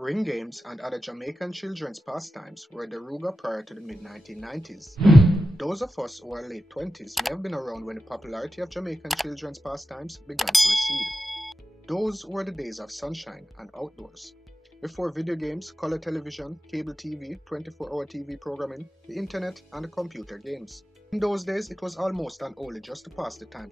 Ring games and other Jamaican children's pastimes were the Ruga prior to the mid-1990s. Those of us who are late 20s may have been around when the popularity of Jamaican children's pastimes began to recede. Those were the days of sunshine and outdoors. Before video games, color television, cable TV, 24-hour TV programming, the internet, and computer games. In those days, it was almost an only just to pass the time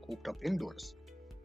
cooped up indoors.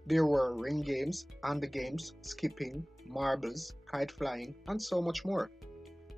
There were ring games, and the games, skipping, marbles, kite flying, and so much more.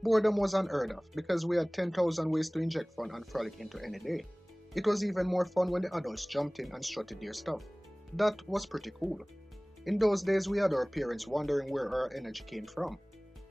Boredom was unheard of because we had 10,000 ways to inject fun and frolic into any day. It was even more fun when the adults jumped in and strutted their stuff. That was pretty cool. In those days, we had our parents wondering where our energy came from.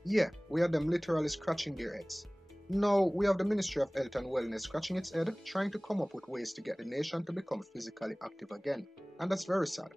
Yeah, we had them literally scratching their heads. Now, we have the Ministry of Health and Wellness scratching its head, trying to come up with ways to get the nation to become physically active again. And that's very sad.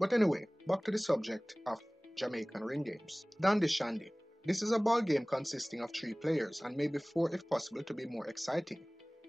But anyway, back to the subject of Jamaican ring games. Dandy Shandy. This is a ball game consisting of three players and maybe four if possible to be more exciting.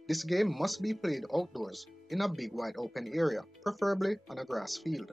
This game must be played outdoors, in a big wide open area, preferably on a grass field.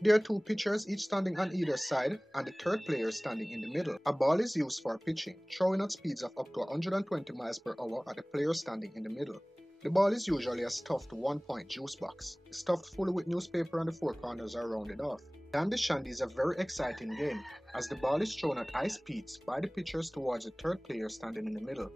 There are two pitchers each standing on either side and the third player standing in the middle. A ball is used for pitching, throwing at speeds of up to 120 miles per hour at the player standing in the middle. The ball is usually a stuffed one-point juice box, stuffed fully with newspaper and the four corners are rounded off. Dandy Shandy is a very exciting game, as the ball is thrown at high speeds by the pitchers towards the third player standing in the middle.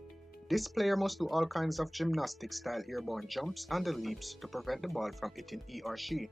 This player must do all kinds of gymnastic-style airborne jumps and leaps to prevent the ball from hitting he or she,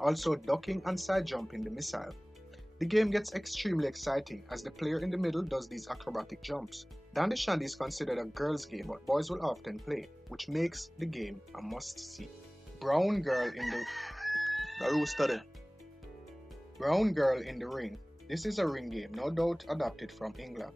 also ducking and side jumping the missile. The game gets extremely exciting as the player in the middle does these acrobatic jumps. Dandy Shandy is considered a girl's game but boys will often play, which makes the game a must-see. Brown Girl in the... The study. Brown Girl in the Ring. This is a ring game, no doubt adapted from England.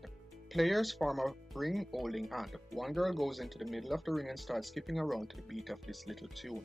Players form a ring holding hand. One girl goes into the middle of the ring and starts skipping around to the beat of this little tune.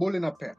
Bull in a Pen.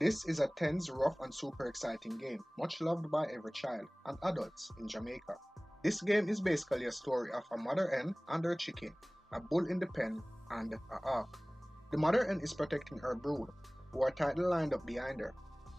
This is a tense, rough and super exciting game, much loved by every child and adults in Jamaica. This game is basically a story of a mother hen and her chicken, a bull in the pen, and a hawk. The mother hen is protecting her brood, who are tightly lined up behind her.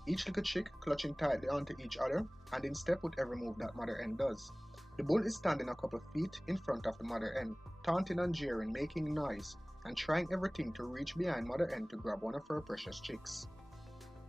Each little chick clutching tightly onto each other and in step with every move that mother hen does. The bull is standing a couple feet in front of the mother hen, taunting and jeering, making noise, and trying everything to reach behind mother hen to grab one of her precious chicks.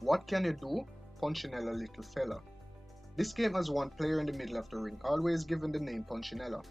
What can you do? Punchinella little fella. This game has one player in the middle of the ring, always given the name Punchinella.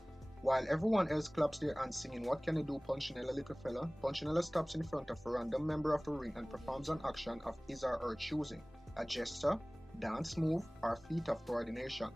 While everyone else claps their hands singing What can you do Punchinella little fella, Punchinella stops in front of a random member of the ring and performs an action of his or her choosing, a gesture, dance move, or feat of coordination,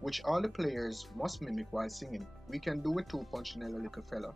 which all the players must mimic while singing. We can do it too Punchinella little fella.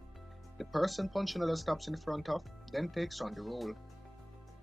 The person Punchinella stops in front of then takes on the role.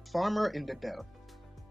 Farmer in the Dell.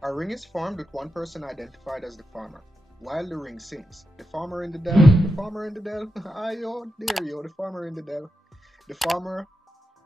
A ring is formed with one person identified as the farmer while the ring sings. The farmer in the dell, the farmer in the dell, ayo, there you, the farmer in the dell. The farmer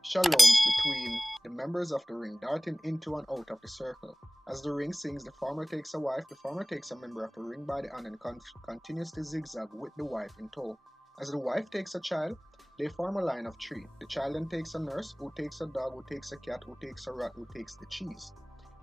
shaloms between the members of the ring, darting into and out of the circle. As the ring sings, the farmer takes a wife, the farmer takes a member of the ring by the hand and con continues to zigzag with the wife in tow. As the wife takes a child, they form a line of three. The child then takes a nurse, who takes a dog, who takes a cat, who takes a rat, who takes the cheese.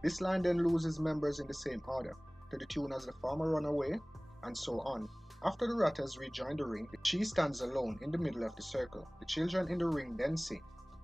This line then loses members in the same order to the tune as the farmer run away, and so on. After the rat has rejoined the ring, she stands alone in the middle of the circle. The children in the ring then sing.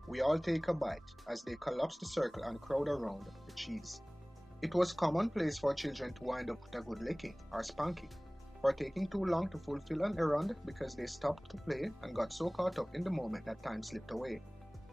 We all take a bite as they collapse the circle and crowd around the cheese. It was commonplace for children to wind up with a good licking or spanking for taking too long to fulfill an errand because they stopped to play and got so caught up in the moment that time slipped away.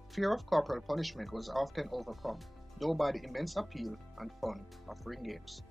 Fear of corporal punishment was often overcome, though by the immense appeal and fun of ring games.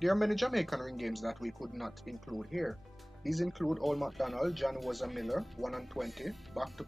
There are many Jamaican ring games that we could not include here. These include Old MacDonald, John was a Miller, 1 and 20, Back to,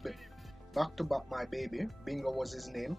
Back to Back My Baby, Bingo was his name,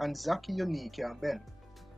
and Zaki, Unique, and Ben.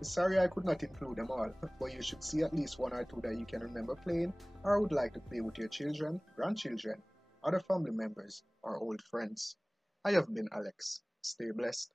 Sorry I could not include them all, but you should see at least one or two that you can remember playing or would like to play with your children, grandchildren, other family members, or old friends. I have been Alex. Stay blessed.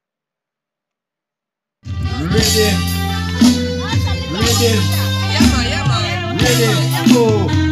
Ready. Ready. Yeah, man, yeah, man. Ready. Go.